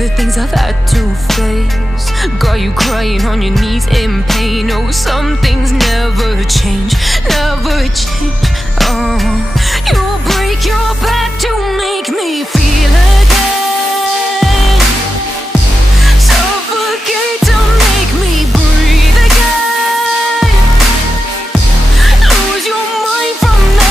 The things I've had to face. Got you crying on your knees in pain. Oh, some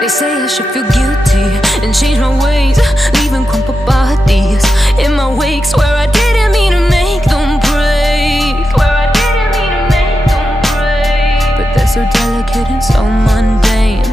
they say I should feel guilty and change my ways, leaving crumpled bodies in my wake. Swear I didn't mean to make them break. Swear I didn't mean to make them break. But there's so delicate and so mundane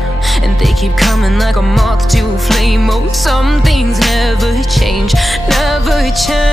And they keep coming like a moth to a flame Oh, some things never change, never change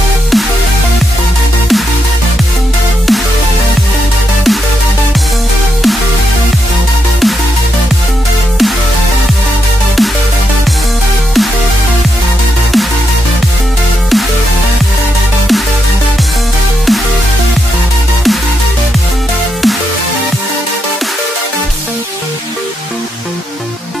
Música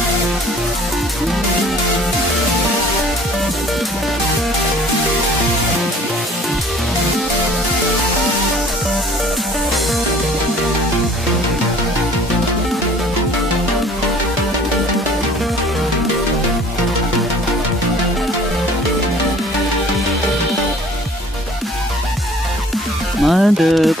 The.